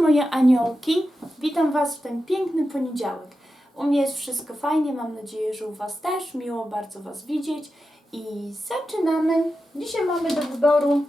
moje aniołki, witam Was w ten piękny poniedziałek. U mnie jest wszystko fajnie, mam nadzieję, że u Was też. Miło bardzo Was widzieć i zaczynamy. Dzisiaj mamy do wyboru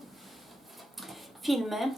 filmy.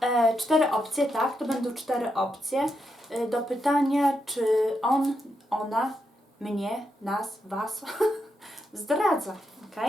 E, cztery opcje, tak, to będą cztery opcje e, do pytania, czy on, ona, mnie, nas, Was zdradza, ok?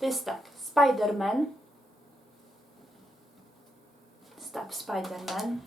To jest tak, Spider-Man, Stab Spider-Man,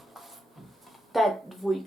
T2,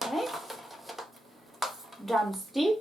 ok? Jump Street,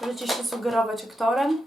możecie się sugerować aktorem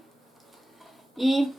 i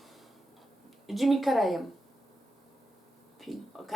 Jimmy Carreyem film, ok?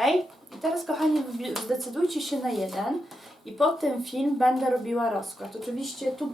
I teraz kochani zdecydujcie się na jeden i pod ten film będę robiła rozkład. Oczywiście tu,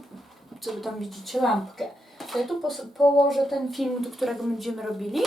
co wy tam widzicie, lampkę. To ja tu położę ten film, do którego będziemy robili.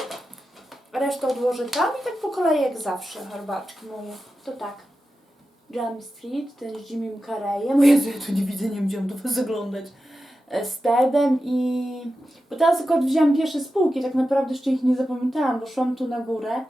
Resztę odłożę tam i tak po kolei jak zawsze, herbaczki moje. To tak. Jump Street, ten z Jimmy Carreyem. O Jezu, ja tu nie widzę, nie mam do was zaglądać. E, Z Tedem i... Bo teraz akurat wzięłam pierwsze spółki, tak naprawdę jeszcze ich nie zapamiętałam, bo szłam tu na górę.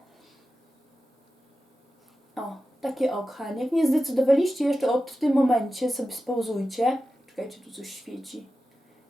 O, takie o, kochani. Jak nie zdecydowaliście jeszcze od w tym momencie, sobie spauzujcie. Czekajcie, tu coś świeci.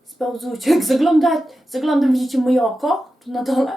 Spauzujcie. Jak zagląda, zaglądam, widzicie moje oko tu na dole.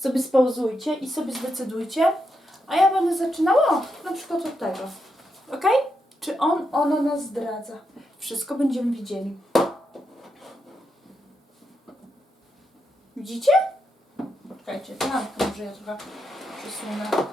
Sobie spauzujcie i sobie zdecydujcie. A ja będę zaczynała na przykład od tego. Ok? Czy on, ona nas zdradza? Wszystko będziemy widzieli. Widzicie? Czekajcie, lampkę może ja trochę przesunę.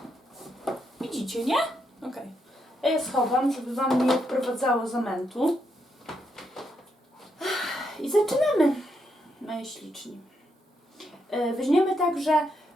Widzicie, nie? Okej. Ja je schowam, żeby Wam nie wprowadzało zamętu. I zaczynamy, moi śliczni. E, Weźmiemy także,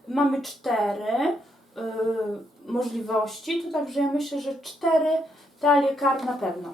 mamy cztery y, możliwości, to także ja myślę, że cztery talie kart na pewno.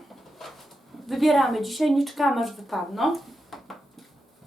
Wybieramy dzisiaj, nie czekamy aż wypadną.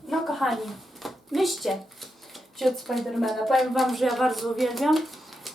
No kochani, myślcie ci od Spidermana. Powiem Wam, że ja bardzo uwielbiam.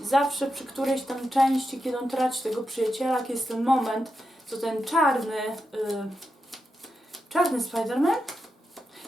Zawsze przy którejś tam części, kiedy on traci tego przyjaciela, jak jest ten moment, co ten czarny, y, czarny Spiderman,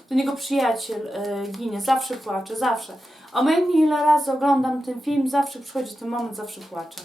do niego przyjaciel y, ginie, zawsze płacze, zawsze. Obojętnie ile razy oglądam ten film, zawsze przychodzi ten moment, zawsze płaczę.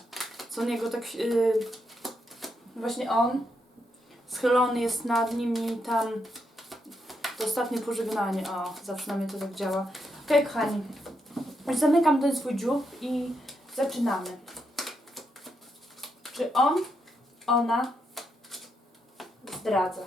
Co niego tak, y, właśnie on, schylony jest nad nim i tam to ostatnie pożegnanie, o, zawsze na mnie to tak działa. Okej, kochani, już zamykam ten swój dziób i zaczynamy. Czy on, ona zdradza?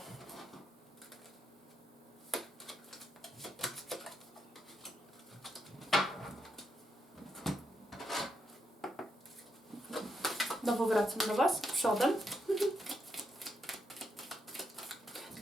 Znowu wracam do Was, przodem.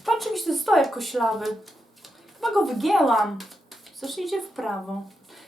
Patrz, jakiś ten stojak koślawy. Chyba go wygięłam. Idzie w prawo.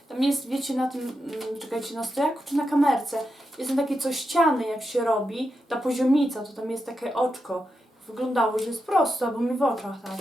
Tam jest, wiecie, na tym, mm, czekajcie, na stojaku czy na kamerce, jest tam takie coś ściany, jak się robi, ta poziomica, to tam jest takie oczko. Wyglądało, że jest prosto, bo mi w oczach tak.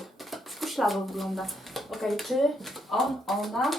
Koślawo wygląda. Okej, czy on, ona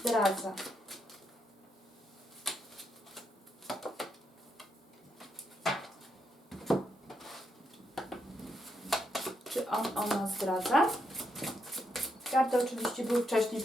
zdradza? On, ona zdradza? Karty oczywiście były wcześniej y,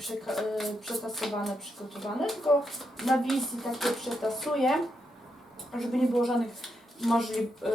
przetasowane, przygotowane, tylko na wizji takie przetasuję, żeby nie było żadnych możliw, y,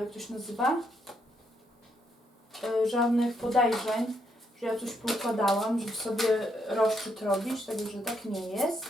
jak to się nazywa, y, żadnych podejrzeń, że ja coś poukładałam, żeby sobie rozczyt robić, także tak nie jest.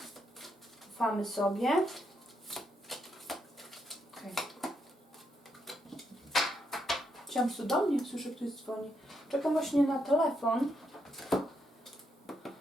Ufamy sobie. Chciałam tu do mnie, słyszę ktoś dzwoni. Czekam właśnie na telefon.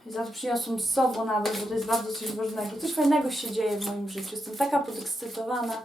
I zaraz przyniosłam z sobą nawet, bo to jest bardzo coś ważnego. Coś fajnego się dzieje w moim życiu. Jestem taka podekscytowana.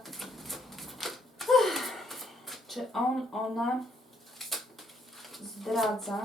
Czy on, ona zdradza?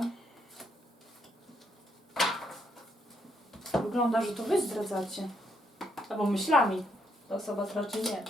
Wygląda, że to wy zdradzacie. Albo myślami. Ta osoba raczej nie.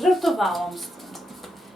Żartowałam z tym.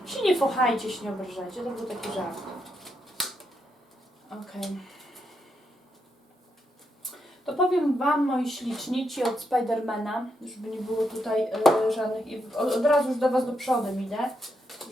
Się nie fochajcie, się nie obrażajcie. To był taki żart. Okej. To powiem Wam, moi śliczni, ci od Spidermana, żeby nie było tutaj e, żadnych... I od, od razu już do Was do przodu idę,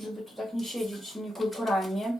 żeby tu tak nie siedzieć niekulturalnie.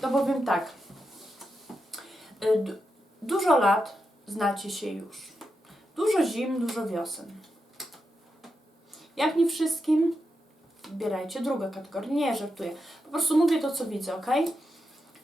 To powiem tak. Y, du- Dużo lat znacie się już. Dużo zim, dużo wiosen. Jak nie wszystkim, wybierajcie drugą kategorię. Nie, żartuję. Po prostu mówię to, co widzę, ok?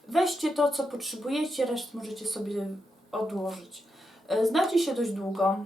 Weźcie to, co potrzebujecie, resztę możecie sobie odłożyć. E, Znacie się dość długo.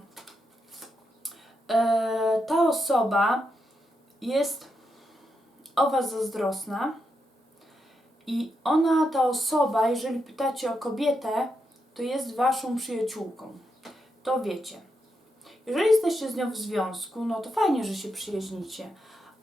E, Ta osoba jest o Was zazdrosna i ona, ta osoba, jeżeli pytacie o kobietę, to jest Waszą przyjaciółką. To wiecie. Jeżeli jesteście z nią w związku, no to fajnie, że się przyjaźnicie.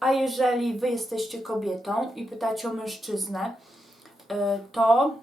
A jeżeli Wy jesteście kobietą i pytacie o mężczyznę, e, to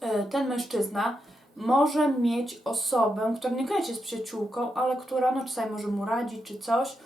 e, ten mężczyzna może mieć osobę, która niekoniecznie jest przyjaciółką, ale która no, czasami może mu radzić czy coś.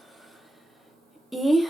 I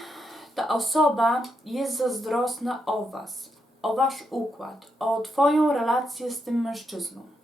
ta osoba jest zazdrosna o Was, o Wasz układ, o Twoją relację z tym mężczyzną.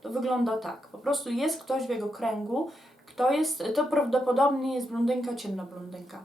To wygląda tak. Po prostu jest ktoś w jego kręgu, kto jest, to prawdopodobnie jest blondynka, ciemna blondynka.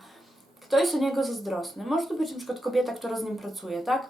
Kto jest o niego zazdrosny? Może to być na przykład kobieta, która z nim pracuje, tak?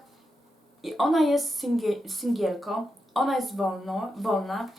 I ona jest singie, singielką, ona jest wolno, wolna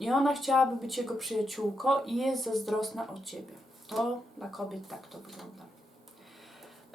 i ona chciałaby być jego przyjaciółką i jest zazdrosna o ciebie. To dla kobiet tak to wygląda.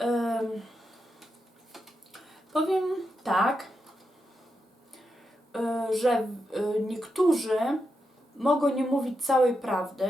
Ym, powiem tak, że y, niektórzy mogą nie mówić całej prawdy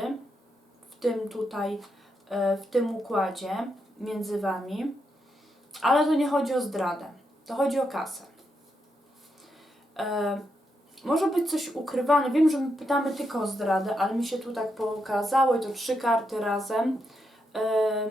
w tym tutaj, y, w tym układzie między wami, ale to nie chodzi o zdradę, to chodzi o kasę. E, może być coś ukrywane. Wiem, że my pytamy tylko o zdradę, ale mi się tu tak pokazało i to trzy karty razem. E,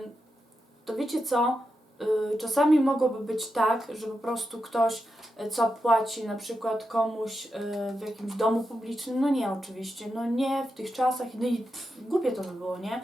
to wiecie co? Y, Czasami mogłoby być tak, że po prostu ktoś y, co płaci na przykład komuś y, w jakimś domu publicznym, no nie oczywiście, no nie w tych czasach, no i pff, głupie to by było, nie?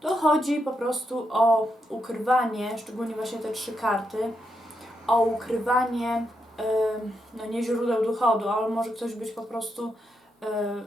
To chodzi po prostu o ukrywanie, szczególnie właśnie te trzy karty, o ukrywanie, no nie źródeł dochodu, ale może ktoś być po prostu,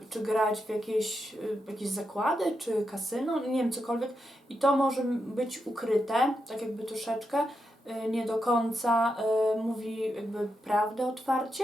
czy grać w jakieś, w jakieś zakłady, czy kasyno, nie wiem, cokolwiek, i to może być ukryte, tak jakby troszeczkę, y, nie do końca mówi jakby prawdę otwarcie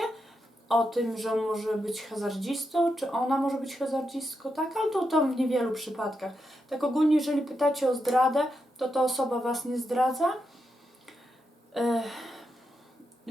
o tym, że może być hazardzistą, czy ona może być hazardzistką, tak, ale to w niewielu przypadkach. Tak ogólnie, jeżeli pytacie o zdradę, to ta osoba was nie zdradza. Y,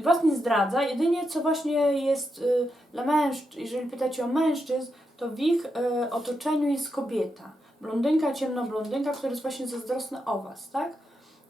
was nie zdradza, jedynie co właśnie jest y, dla mężczyzn, jeżeli pytacie o mężczyzn, to w ich y, otoczeniu jest kobieta blondynka, ciemna blondynka, która jest właśnie zazdrosna o Was, tak?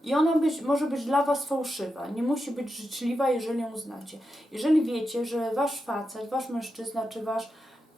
I ona być, może być dla Was fałszywa, nie musi być życzliwa, jeżeli ją znacie. Jeżeli wiecie, że Wasz facet, Wasz mężczyzna, czy Wasz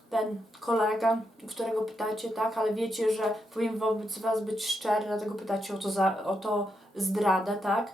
ten kolega, którego pytacie, tak, ale wiecie, że powinien wobec Was być szczery, dlatego pytacie o to, za, o to zdradę, tak?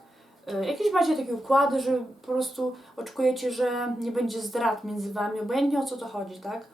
Y, Jakieś macie takie układy, że po prostu oczekujecie, że nie będzie zdrad między Wami, obojętnie o co to chodzi, tak?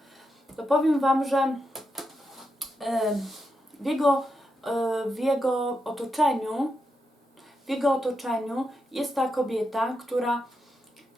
To powiem Wam, że y, w jego, e, w jego otoczeniu, w jego otoczeniu jest ta kobieta, która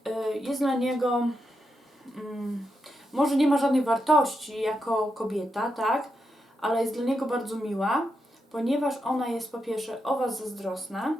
e, jest dla niego, mm, może nie ma żadnej wartości jako kobieta, tak, ale jest dla niego bardzo miła, ponieważ ona jest po pierwsze o Was zazdrosna,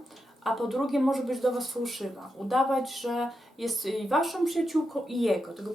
a po drugie może być do Was fałszywa. Udawać, że jest i Waszą przyjaciółką i jego, tego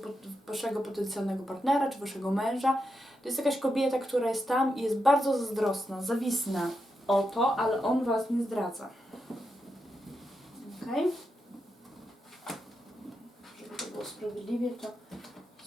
Waszego potencjalnego partnera czy Waszego męża. To jest jakaś kobieta, która jest tam i jest bardzo zazdrosna, zawisna o to, ale on Was nie zdradza. Okej? Żeby to było sprawiedliwie, to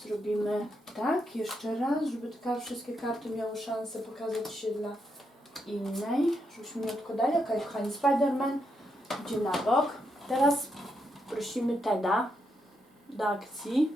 zrobimy tak, jeszcze raz, żeby te wszystkie karty miały szansę pokazać się dla innej, żebyśmy nie odkładali. Okej, kochani, Spider-Man idzie na bok. Teraz prosimy Teda do akcji.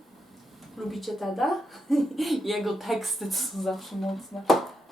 Lubicie Teda? Jego teksty to są zawsze mocne.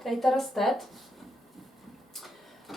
Okej, teraz Ted.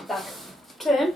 Tak. Czy...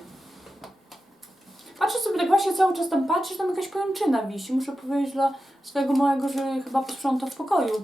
Patrzę sobie tak właśnie cały czas tam patrzę, tam jakaś pajęczyna wisi. Muszę powiedzieć dla swojego małego, że chyba posprząta w pokoju.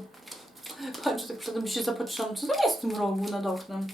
Patrzę, tak przede mną się zapatrzyłam, co to jest w tym rogu nad oknem.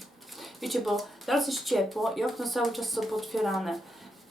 Wiecie, bo teraz jest ciepło i okna cały czas są potwierane.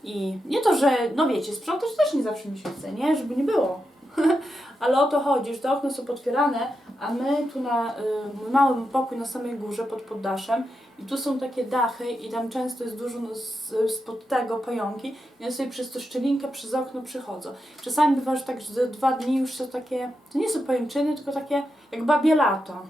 I nie to, że, no wiecie, sprzątać też nie zawsze mi się chce, nie? Żeby nie było. Ale o to chodzi, że te okna są potwierane, a my tu na y, małym pokój na samej górze pod poddaszem i tu są takie dachy i tam często jest dużo no, z, spod tego pająki i sobie przez tą szczelinkę przez okno przychodzą. Czasami bywa, że tak że za dwa dni już są takie, to nie są pajęczyny, tylko takie jak babie lato.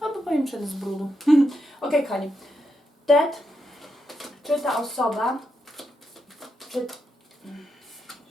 Albo pajęczyny z brudu. Okej, Kani. Ted, czy ta osoba, czy...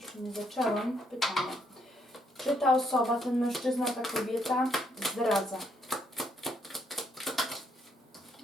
Jeszcze nie zaczęłam. Pytanie. Czy ta osoba, ten mężczyzna, ta kobieta zdradza?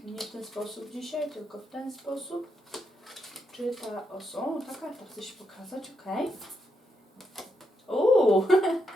Nie w ten sposób dzisiaj, tylko w ten sposób. Czy ta osoba... O, ta karta chce się pokazać, okej. Uuu,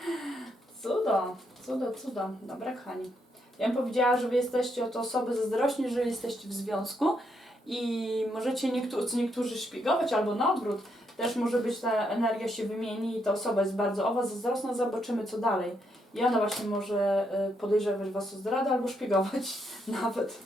cudo, cudo, cudo. Dobra, kochani. Ja bym powiedziała, że wy jesteście od osoby zazdrośni, że jesteście w związku i możecie niektórzy, niektórzy szpiegować albo na odwrót. Też może być ta energia się wymieni i ta osoba jest bardzo o was zazdrosna, zobaczymy co dalej. I ona właśnie może y, podejrzewać was o zdradę albo szpiegować nawet.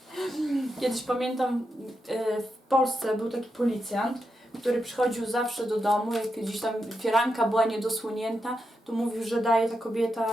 Kiedyś pamiętam y, w Polsce był taki policjant, który przychodził zawsze do domu, jak gdzieś tam firanka była niedosłonięta, to mówił, że daje ta kobieta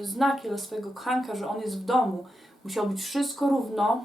y, znaki dla swojego kochanka, że on jest w domu. Musiało być wszystko równo,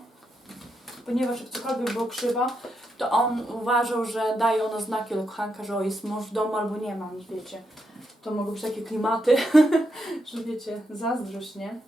ponieważ jak cokolwiek było krzywo, to on uważał, że daje ona znaki do kochanka, że o, jest mąż w domu albo nie ma, więc wiecie. To mogą być takie klimaty, że wiecie, zazdrość, nie?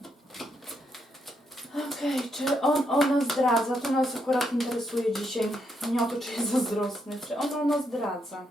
Okej, czy on ona zdradza? To nas akurat interesuje dzisiaj. Nie o to, czy jest zazdrosny. Czy on ona zdradza?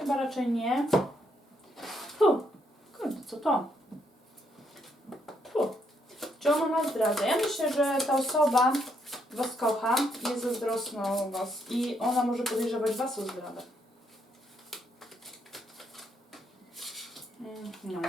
Chyba raczej nie. Fu, kurde, co to? Czy ona nas zdradza? Ja myślę, że ta osoba Was kocha, jest zazdrosna o Was i ona może podejrzewać Was o zdradę. Mm, No.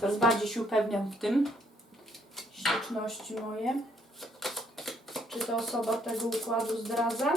Coraz bardziej się upewniam w tym. Ścieczności moje. Czy ta osoba tego układu zdradza?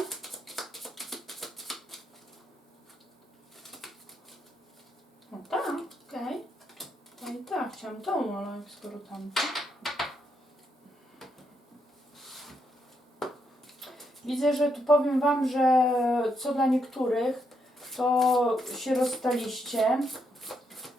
No tak, okej. No i tak, chciałam tą, ale skoro tam. Widzę, że tu powiem Wam, że co dla niektórych, to się rozstaliście,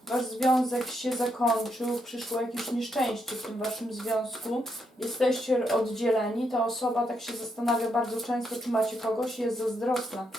Wasz związek się zakończył, przyszło jakieś nieszczęście w tym Waszym związku, jesteście oddzieleni, ta osoba tak się zastanawia bardzo często, czy macie kogoś i jest zazdrosna.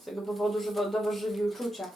Z tego powodu, że do Was żywi uczucia.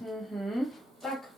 Mhm, tak.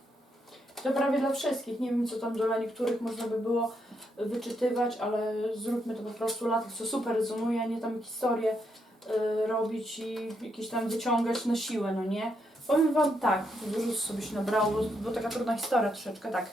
To prawie dla wszystkich. Nie wiem, co tam dla niektórych można by było wyczytywać, ale zróbmy to po prostu tych, co super rezonuje, a nie tam historię y, robić i jakieś tam wyciągać na siłę, no nie? Powiem Wam tak, dużo sobie się nabrało, bo, bo taka trudna historia troszeczkę, tak.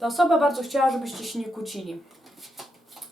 Ta osoba bardzo chciała, żebyście się nie kłócili.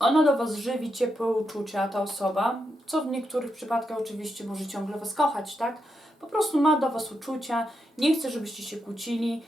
Ona do Was żywi ciepłe uczucia, ta osoba, co w niektórych przypadkach oczywiście może ciągle Was kochać, tak? Po prostu ma do Was uczucia, nie chce, żebyście się kłócili.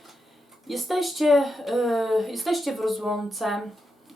Jesteście, y, jesteście w rozłące,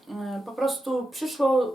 y, po prostu przyszło y,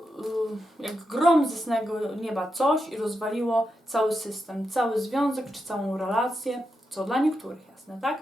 jak grom z jasnego nieba coś i rozwaliło cały system, cały związek czy całą relację, co dla niektórych jasne, tak?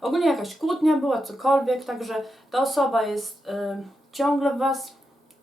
Ogólnie jakaś kłótnia była, cokolwiek, także ta osoba jest y, ciągle w Was,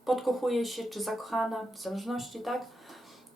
podkochuje się czy zakochana, w zależności, tak?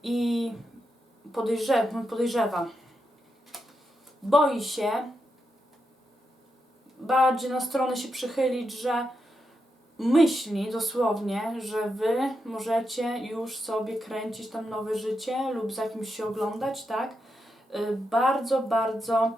I podejrzewa, podejrzewa boi się bardziej na stronę się przychylić, że myśli dosłownie, że wy możecie już sobie kręcić tam nowe życie lub za kimś się oglądać, tak? Y, Bardzo, bardzo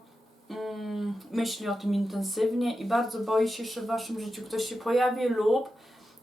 mm, myśli o tym intensywnie i bardzo boi się, że w waszym życiu ktoś się pojawi lub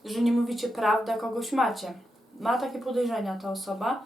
że nie mówicie prawdy, a kogoś macie. Ma takie podejrzenia ta osoba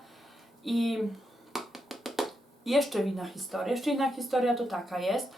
i jeszcze inna historia. Jeszcze inna historia to taka jest,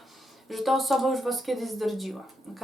że ta osoba już was kiedyś zdradziła, ok?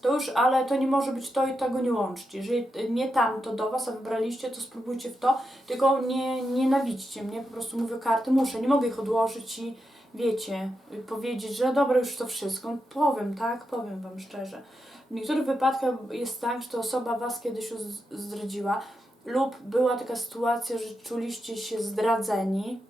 To już, ale to nie może być to i tego nie łączcie. Jeżeli nie tamto do was, a wybraliście, to spróbujcie w to, tylko nie nienawidźcie mnie, po prostu mówię karty, muszę, nie mogę ich odłożyć i wiecie, powiedzieć, że dobra, już to wszystko. Powiem, tak? Powiem wam szczerze. W niektórych wypadkach jest tak, że ta osoba was kiedyś już zdradziła lub była taka sytuacja, że czuliście się zdradzeni,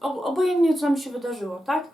obojętnie co nam się wydarzyło, tak?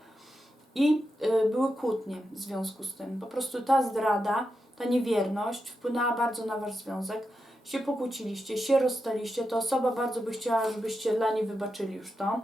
I y, były kłótnie w związku z tym. Po prostu ta zdrada, ta niewierność wpłynęła bardzo na wasz związek. się pokłóciliście, się rozstaliście, to osoba bardzo by chciała, żebyście dla niej wybaczyli już to,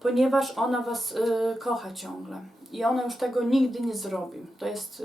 ponieważ ona was y, kocha ciągle i ona już tego nigdy nie zrobi. To jest y,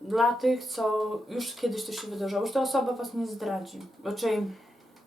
dla tych, co już kiedyś to się wydarzyło, już ta osoba was nie zdradzi. Raczej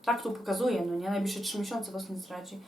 tak tu pokazuje, no nie, najbliższe trzy miesiące was nie zdradzi.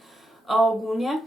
Ogólnie,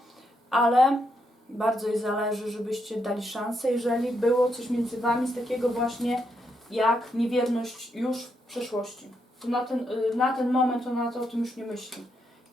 ale bardzo jej zależy, żebyście dali szansę, jeżeli było coś między wami z takiego właśnie jak niewierność już w przeszłości. To na ten, y, na ten moment ona to o tym już nie myśli.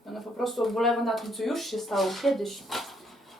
Ona po prostu ubolewa na tym, co już się stało kiedyś.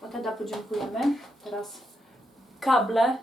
O teda podziękujemy. Teraz kable.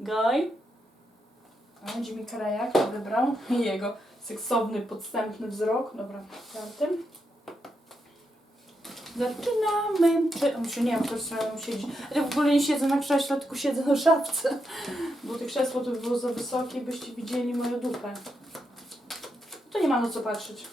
Guy. Będzie mi Karajak wybrał. I jego seksowny, podstępny wzrok. Dobra, karty. Zaczynamy. Czy, czy nie wiem, w której stronie siedzi. Ja w ogóle nie siedzę na krześle, tylko siedzę na szafce. Bo to krzesło to by było za wysokie, byście widzieli moją dupę. To nie ma na co patrzeć.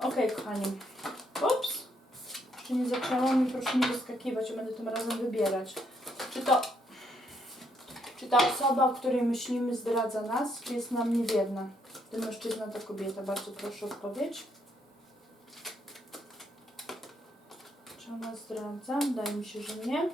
Okej, kochani. Ups. Jeszcze nie zaczęłam i proszę nie wyskakiwać, ja będę tym razem wybierać. Czy to... Czy ta osoba, o której myślimy, zdradza nas, czy jest nam niewierna? Ten mężczyzna, ta kobieta. Bardzo proszę o odpowiedź. Czy ona zdradza? Wydaje mi się, że nie.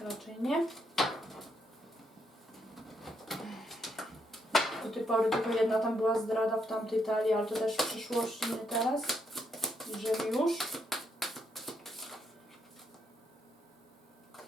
Raczej nie. Do tej pory tylko jedna tam była zdrada w tamtej talii, ale to też w przyszłości, nie teraz. Jeżeli już.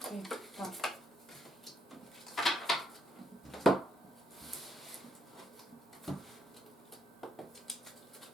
Okej, tak.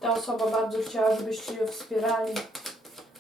Ta osoba bardzo chciała, żebyście ją wspierali.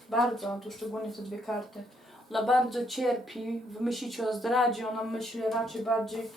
Bardzo, tu szczególnie te dwie karty. Ona bardzo cierpi, wy myślicie o zdradzie, ona myśli raczej bardziej,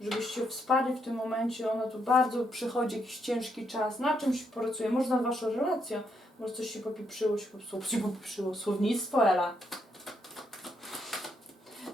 żebyście wsparli w tym momencie. Ona tu bardzo przychodzi jakiś ciężki czas. Na czymś pracuje, może nad waszą relacją, może coś się popieprzyło, się popsuło, się. Słownictwo, Ela.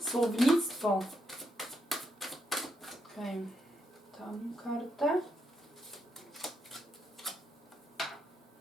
Słownictwo. Okej, tam kartę.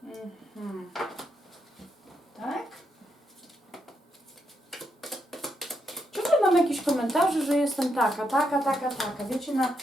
Mhm. Tak? Ciągle mam jakieś komentarze, że jestem taka, taka, taka, taka. Wiecie, na,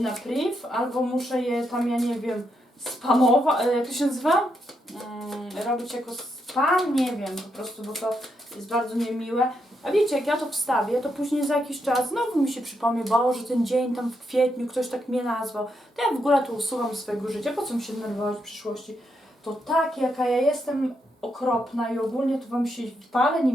na priv, albo muszę je tam, ja nie wiem, spamować, jak to się nazywa? Mm, robić jako spam, nie wiem, po prostu, bo to jest bardzo niemiłe. A wiecie, jak ja to wstawię, to później za jakiś czas znowu mi się przypomni, bo że ten dzień tam w kwietniu ktoś tak mnie nazwał. To ja w ogóle to usuwam z swojego życia, po co mi się denerwować w przyszłości? To tak, jaka ja jestem okropna i ogólnie to wam się w pale nie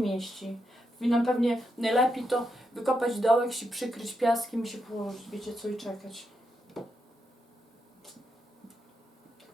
mieści. Powinnam pewnie najlepiej to wykopać dołek, się przykryć piaskiem i się położyć, wiecie co, i czekać.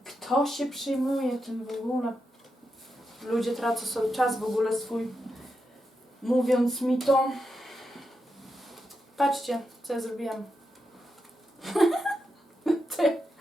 Kto się przyjmuje tym w ogóle? Ludzie tracą sobie czas w ogóle swój, mówiąc mi to. Patrzcie, co ja zrobiłam. Ty.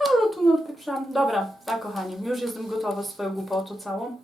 Ale tu odpieprzam. Dobra, tak kochani, już jestem gotowa swoją głupotą całą.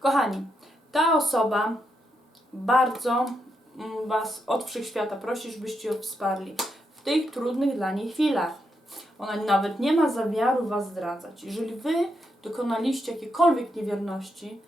Kochani, ta osoba bardzo mm, Was od wszechświata prosi, żebyście ją wsparli w tych trudnych dla niej chwilach. Ona nawet nie ma zamiaru Was zdradzać. Jeżeli Wy dokonaliście jakiejkolwiek niewierności,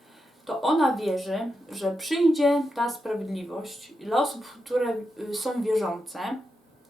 to ona wierzy, że przyjdzie ta sprawiedliwość dla osób, które y, są wierzące,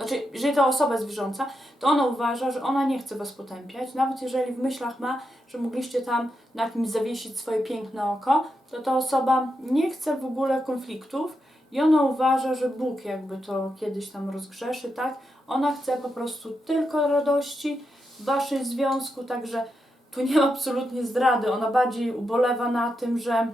znaczy, jeżeli ta osoba jest wierząca, to ona uważa, że ona nie chce Was potępiać, nawet jeżeli w myślach ma, że mogliście tam na kimś zawiesić swoje piękne oko, to ta osoba nie chce w ogóle konfliktów i ona uważa, że Bóg jakby to kiedyś tam rozgrzeszy, tak? Ona chce po prostu tylko radości w Waszym związku, także tu nie ma absolutnie zdrady. Ona bardziej ubolewa na tym, że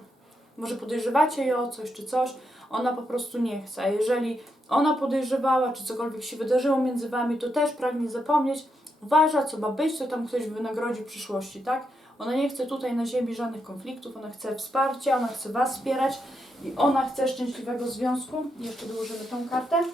może podejrzewacie ją o coś czy coś, ona po prostu nie chce. A jeżeli ona podejrzewała, czy cokolwiek się wydarzyło między wami, to też pragnie zapomnieć. Uważa, co ma być, to tam ktoś wynagrodzi w przyszłości, tak? Ona nie chce tutaj na ziemi żadnych konfliktów, ona chce wsparcia, ona chce was wspierać i ona chce szczęśliwego związku. Jeszcze dołożymy tą kartę.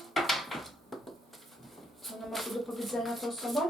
Co ona ma tu do powiedzenia, ta osoba?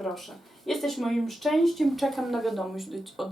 Proszę. Jesteś moim szczęściem, czekam na wiadomość do,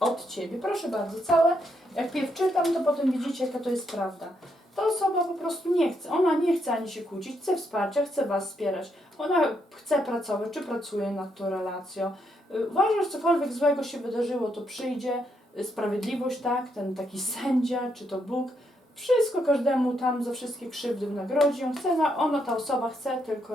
od, Ciebie. Proszę bardzo, całe. Jak pierw czytam, to potem widzicie, jaka to jest prawda. Ta osoba po prostu nie chce. Ona nie chce ani się kłócić, chce wsparcia, chce Was wspierać. Ona chce pracować, czy pracuje nad tą relacją. Y, Uważa, że cokolwiek złego się wydarzyło, to przyjdzie y, sprawiedliwość, tak? Ten taki sędzia, czy to Bóg, Wszystko każdemu tam za wszystkie krzywdy wynagrodzi. On chce, na- ona, ta osoba chce tylko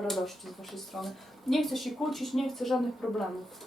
radości z waszej strony. Nie chce się kłócić, nie chce żadnych problemów.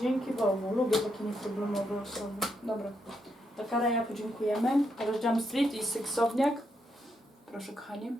Dzięki Bogu, lubię takie nieproblemowe osoby. Dobra, dla Kareja podziękujemy. Teraz Jump Street i seksowniak. Proszę kochani.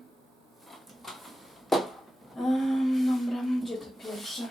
Um, dobra, gdzie to pierwsze?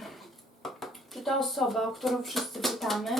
Czy ta osoba, o którą wszyscy pytamy,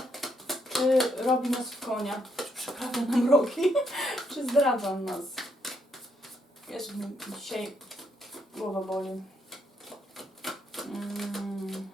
czy robi nas w konia, czy przeprawia nam rogi, czy zdradza nas? Jest dzisiaj głowa boli. Mm.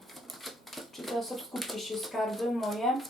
Czy to osoba, skupcie się, skarby moje.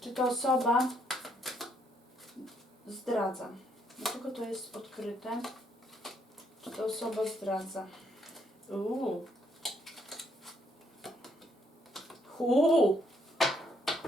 Czy to osoba zdradza? Dlaczego to jest odkryte? Czy to osoba zdradza? Uuu. Uuu.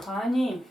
Pani.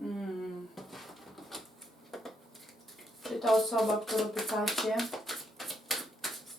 Mm. Czy ta osoba, którą pytacie,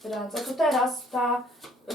zdradza? To teraz ta,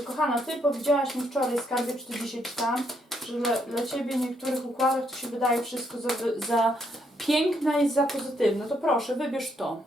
kochana, ty powiedziałaś mi wczoraj, skarbie, czy ty dzisiaj czytam, że dla, dla ciebie w niektórych układach to się wydaje wszystko za, za piękne i za pozytywne. To proszę, wybierz to.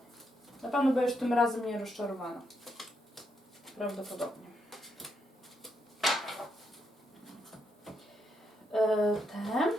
Na pewno będziesz tym razem nie rozczarowana. Prawdopodobnie. E, Ten.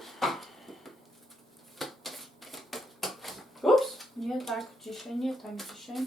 Ups, nie tak dzisiaj, nie tak dzisiaj.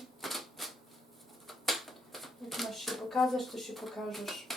Jak masz się pokazać, to się pokażesz.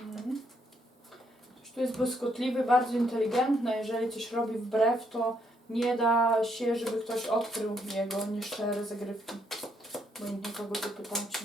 Mhm. Tu jest błyskotliwy, bardzo inteligentny. Jeżeli coś robi wbrew, to nie da się, żeby ktoś odkrył jego nieszczere zagrywki. Bo nikogo tu pytacie.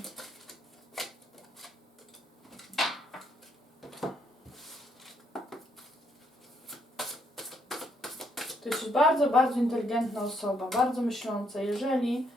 Bardzo, bardzo inteligentna osoba, bardzo myśląca. Jeżeli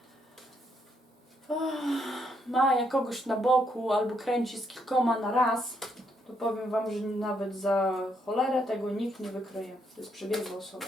ach, ma kogoś na boku albo kręci z kilkoma na raz, to powiem Wam, że nawet za cholerę tego nikt nie wykryje. To jest przebiegła osoba.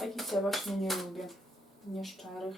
Takich ja właśnie nie lubię. Nieszczerych.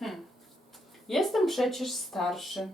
Hmm. Jestem przecież starszy.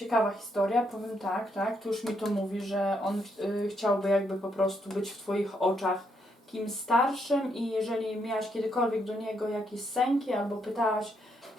Ciekawa historia, powiem tak, tak, tu już mi to mówi, że on y, chciałby jakby po prostu być w Twoich oczach kimś starszym i jeżeli miałaś kiedykolwiek do niego jakieś sęki albo pytałaś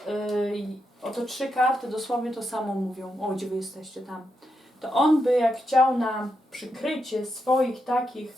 y, o to trzy karty, dosłownie to samo mówią, o gdzie Wy jesteście? Tam, to on by jak chciał na przykrycie swoich takich,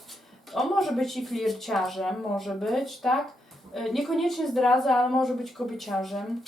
on może być i flirciarzem, może być, tak, Y, niekoniecznie zdradza, ale może być kobieciarzem.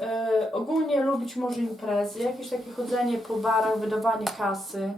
Y, ogólnie lubić może imprezy, jakieś takie chodzenie po barach, wydawanie kasy.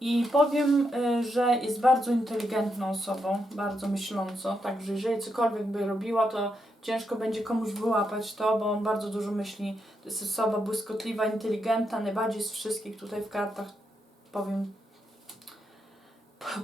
I powiem, y, że jest bardzo inteligentną osobą, bardzo myślącą, także jeżeli cokolwiek by robiła, to ciężko będzie komuś wyłapać to, bo on bardzo dużo myśli. To jest osoba błyskotliwa, inteligentna, najbardziej z wszystkich tutaj w kartach, powiem,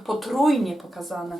potrójnie pokazane.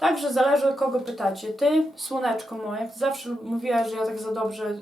Także zależy kogo pytacie. Ty, słoneczko moje, zawsze mówiłaś, że ja tak za dobrze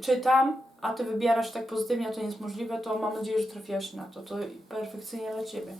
czytam, a ty wybierasz tak pozytywnie, a to nie jest możliwe, to mam nadzieję, że trafiłaś na to. To perfekcyjnie dla ciebie.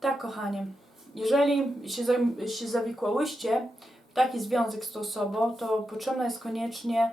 Tak, kochanie. Jeżeli się, się zawikłałyście w taki związek z tą osobą, to potrzebna jest koniecznie,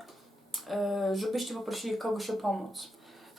e, żebyście poprosili kogoś o pomoc.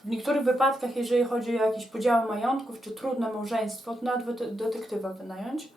W niektórych wypadkach, jeżeli chodzi o jakieś podziały majątków czy trudne małżeństwo, to nawet dete- detektywa wynająć.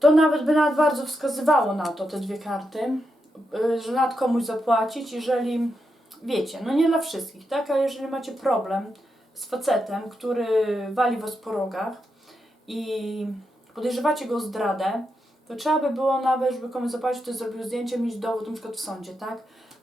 To nawet by nawet bardzo wskazywało na to, te dwie karty, y, że nad komuś zapłacić, jeżeli, wiecie, no nie dla wszystkich, tak, ale jeżeli macie problem z facetem, który wali was po rogach i podejrzewacie go o zdradę, to trzeba by było nawet, żeby komuś zapłacić, to zrobił zdjęcie, mieć dowód przykład w sądzie, tak?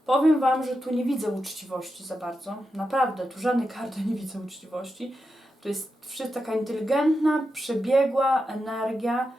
Powiem Wam, że tu nie widzę uczciwości za bardzo. Naprawdę, tu żadnej karty nie widzę uczciwości. To jest taka inteligentna, przebiegła energia,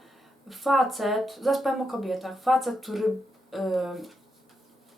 facet, zaraz powiem o kobietach, facet, który y,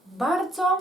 bardzo,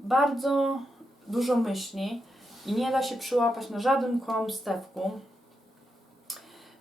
bardzo dużo myśli i nie da się przyłapać na żadnym kłamstewku.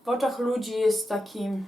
W oczach ludzi jest takim,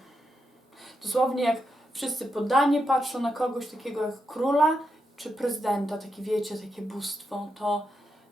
dosłownie jak wszyscy poddanie patrzą na kogoś takiego jak króla czy prezydenta, takie wiecie, takie bóstwo, to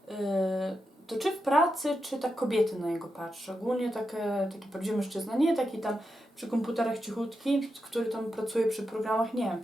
y, to czy w pracy, czy tak kobiety na niego patrzą. Ogólnie takie, taki prawdziwy mężczyzna, nie taki tam przy komputerach cichutki, który tam pracuje przy programach, nie.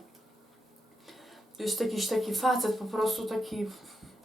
To jest jakiś taki facet, po prostu taki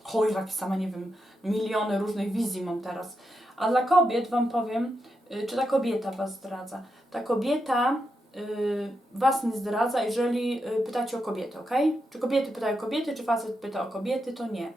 chojrak, sama nie wiem, miliony różnych wizji mam teraz. A dla kobiet wam powiem, y, czy ta kobieta was zdradza. Ta kobieta y, was nie zdradza, jeżeli y, pytacie o kobietę, ok? Czy kobiety pytają o kobiety, czy facet pyta o kobiety, to nie.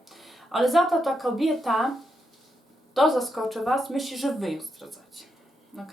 Ale za to ta kobieta, to zaskoczy was, myśli, że wy ją zdradzacie. Ok?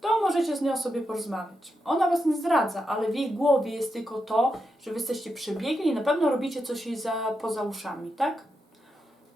To możecie z nią sobie porozmawiać. Ona was nie zdradza, ale w jej głowie jest tylko to, że wy jesteście przebiegli i na pewno robicie coś jej za, poza uszami, tak?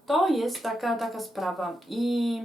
To jest taka, taka sprawa. I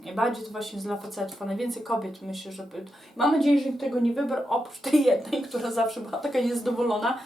najbardziej to właśnie jest dla facetów, a najwięcej kobiet myślę, że... by- Mam nadzieję, że nikt tego nie wybrał, oprócz tej jednej, która zawsze była taka niezadowolona.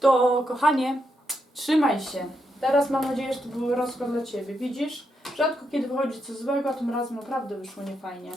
To, kochanie, trzymaj się. Teraz mam nadzieję, że to był rozkład dla Ciebie. Widzisz? Rzadko kiedy wychodzi coś złego, a tym razem naprawdę wyszło niefajnie.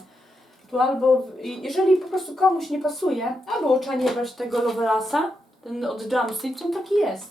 Tu albo, jeżeli po prostu komuś nie pasuje, albo oczaniewać tego Lovelasa, ten od Jumpsuit, on taki jest.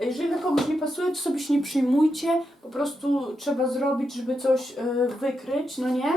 Jeżeli dla kogoś nie pasuje, to sobie się nie przyjmujcie, po prostu trzeba zrobić, żeby coś y, wykryć, no nie?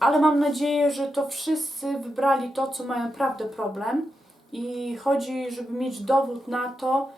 Ale mam nadzieję, że to wszyscy wybrali to, co mają naprawdę problem i chodzi, żeby mieć dowód na to,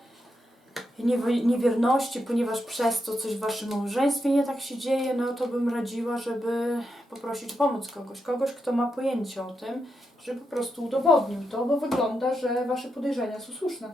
niewierności, ponieważ przez to coś w waszym małżeństwie nie tak się dzieje, no to bym radziła, żeby poprosić pomoc kogoś, kogoś, kto ma pojęcie o tym, żeby po prostu udowodnił to, bo wygląda, że wasze podejrzenia są słuszne.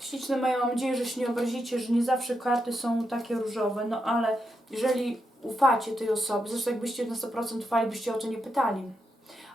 Śliczne mają mam nadzieję, że się nie obrazicie, że nie zawsze karty są takie różowe, no ale jeżeli ufacie tej osobie, zresztą jakbyście na 100% ufali, byście o to nie pytali.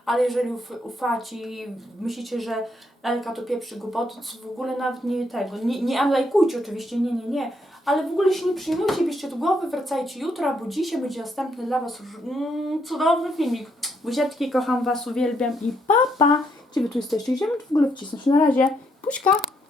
Ale jeżeli uf, ufacie i myślicie, że Elka to pieprzy głupoty, to w ogóle nawet nie tego, nie, nie unlajkujcie oczywiście, nie, nie, nie, ale w ogóle się nie przyjmujcie, bierzcie do głowy, wracajcie jutro albo dzisiaj, będzie następny dla Was mm, cudowny filmik. Buziatki, kocham Was, uwielbiam i papa! Pa. Wy tu jesteście? Gdzie my w ogóle wcisnąć? Na razie, puśka!